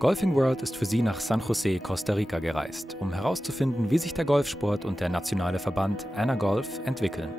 Golfing World ist für sie nach San Jose, Costa Rica gereist, um herauszufinden, wie sich der Golfsport und der nationale Verband Anna Golf entwickeln.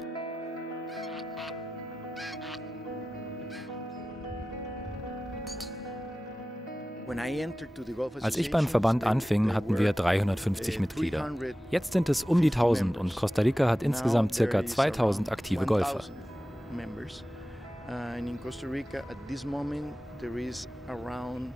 Als ich beim Verband anfing, hatten wir 350 Mitglieder. Jetzt sind es um die 1000 und Costa Rica hat insgesamt ca. 2000 aktive Golfer. Uh, in Costa Rica at this moment there is around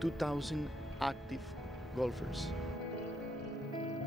2000 uh, active golfers.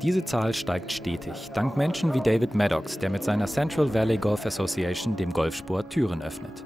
Diese Zahl steigt stetig, dank Menschen wie David Maddox, der mit seiner Central Valley Golf Association dem Golfsport Türen öffnet.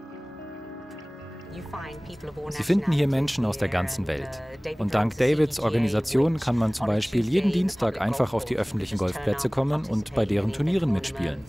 Sie finden hier Menschen aus der ganzen Welt. Und dank Davids Organisation kann man zum Beispiel jeden Dienstag einfach auf die öffentlichen Golfplätze kommen und bei deren Turnieren mitspielen.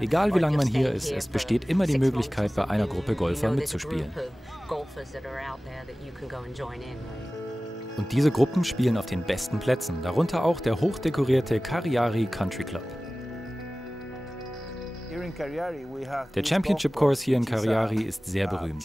Egal wie lange man hier ist, es besteht immer die Möglichkeit, bei einer Gruppe Golfer mitzuspielen. Und diese Gruppen spielen auf den besten Plätzen, darunter auch der hochdekorierte Cariari Country Club. Der Championship Course hier in Cariari ist sehr berühmt.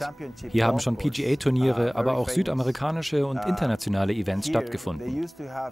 Hier haben schon PGA-Turniere, aber auch südamerikanische und internationale Events stattgefunden.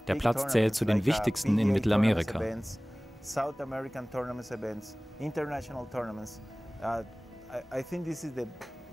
Der Platz zählt zu den wichtigsten in Mittelamerika. South American tournaments events, international tournaments. Uh, I, I think this is the,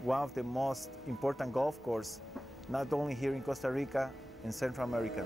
one of the most important golf courses, not only here in Costa Rica, in Central America.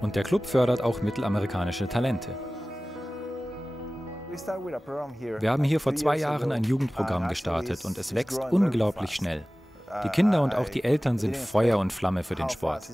Und der Club fördert auch mittelamerikanische Talente. Wir haben hier vor zwei Jahren ein Jugendprogramm gestartet und es wächst unglaublich schnell. Die Kinder und auch die Eltern sind Feuer und Flamme für den Sport.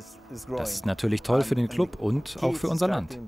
Das ist natürlich toll für den Club und auch für unser Land.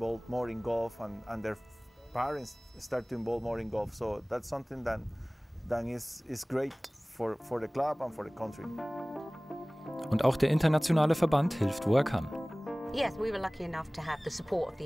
Und auch der internationale Verband hilft, wo er kann.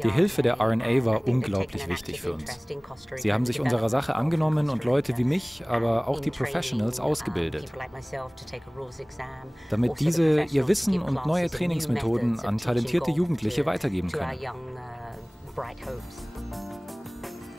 Die Hilfe der RNA war unglaublich wichtig für uns. Sie haben sich unserer Sache angenommen und Leute wie mich, aber auch die Professionals ausgebildet, damit also diese ihr Wissen und neue Trainingsmethoden an talentierte Jugendliche weitergeben können.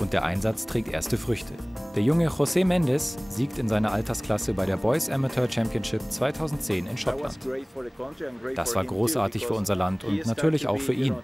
Und der Einsatz trägt erste Früchte. Der junge José Mendes siegt in seiner Altersklasse bei der Boys Amateur Championship 2010 in Schottland. Das war großartig für unser Land und natürlich auch für ihn.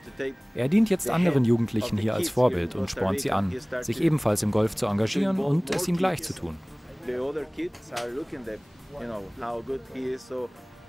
Er dient jetzt anderen Jugendlichen hier als Vorbild und spornt sie an, sich ebenfalls im Golf zu engagieren und es ihm gleich zu tun.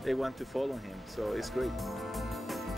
They want to follow him, so it's great.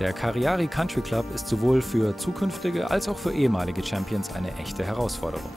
Der Cariari Country Club ist sowohl für zukünftige als auch für ehemalige Champions eine echte Herausforderung.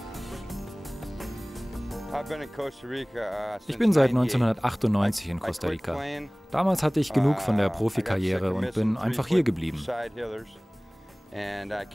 Uh, ich bin seit 1998 in Costa Rica. Damals hatte ich genug von der uh, Profikarriere und bin einfach hier geblieben. Der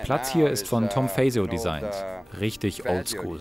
Platz hier ist von Tom uh, Fazio designt, richtig oldschool.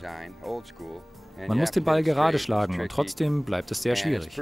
Man muss den Ball gerade schlagen und trotzdem bleibt es sehr schwierig.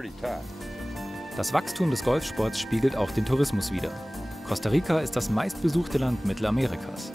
Das Wachstum des Golfsports spiegelt auch den Tourismus wider. Costa Rica ist das meistbesuchte Land Mittelamerikas.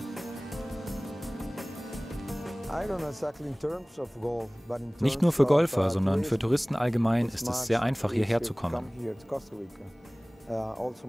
Nicht nur für Golfer, sondern für Touristen allgemein ist es sehr einfach, hierher zu kommen. Uh, also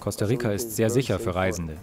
Costa Rica ist sehr sicher für Reisende.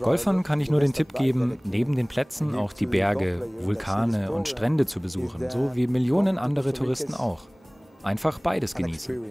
Golfern kann ich nur den Tipp geben, neben den Plätzen auch die Berge, Vulkane und Strände zu besuchen, so wie Millionen andere Touristen auch. Einfach beides genießen.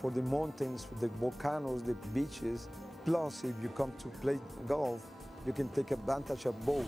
For the mountains, the volcanoes, the beaches. Plus, if you come to play golf, you can take advantage of both.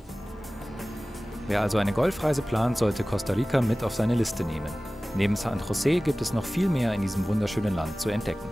Wer also eine Golfreise plant, sollte Costa Rica mit auf seine Liste nehmen. Neben San Jose gibt es noch viel mehr in diesem wunderschönen Land zu entdecken.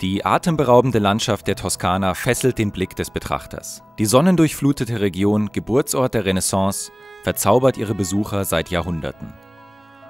Die atemberaubende Landschaft der Toskana fesselt den Blick des Betrachters. Die sonnendurchflutete Region, Geburtsort der Renaissance, verzaubert ihre Besucher seit Jahrhunderten.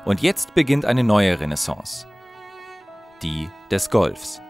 Und jetzt beginnt eine neue Renaissance. Die des Golfs.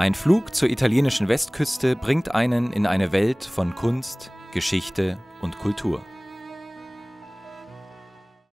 Ein Flug zur italienischen Westküste bringt einen in eine Welt von Kunst, Geschichte und Kultur.